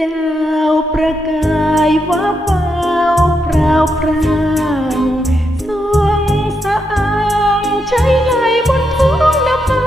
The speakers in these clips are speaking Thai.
ดาวประกายว่าเปล่าเปล่าสวงสะอางใช้ไหลบนท้องนภา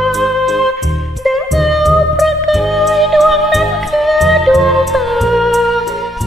ดาวประกายดวงนั้นคือดวงตา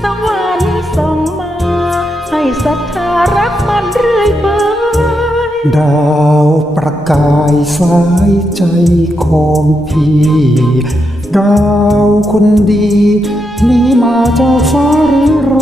สวรรค์ส่องมา ให้ศรัทธารักมันเรื่อยไปดาวประกายสายใจของพี่ ดาวคนดีนี้มาจากฟ้าหรือไร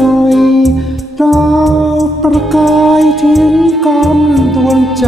ดาวประกายถึงกำดวงใจ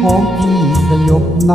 ของพี่สยบใน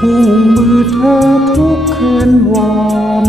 หุ้งมือเธอทุกคืนวัน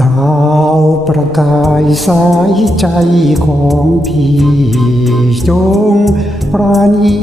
ดาวประกายสายใจของพี่จง ปราณี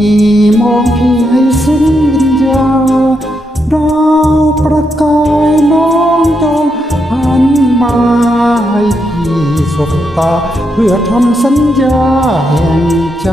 มองพี่ให้สิ้นวิญญาดาวประกายน้องจงหันมาให้พี่สบตา เพื่อทำสัญญาแห่งใจ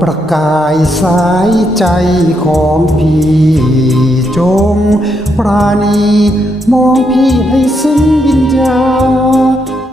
ประกายสายใจของพี่จงปราณีมองพี่ให้สิ้นวิญญา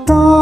ดา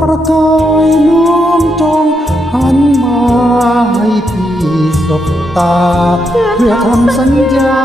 ประกายน้องจงหันมาให้พี่สบตา เพื่อทำสัญญา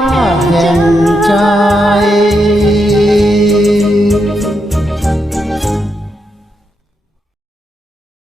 แห่งใจ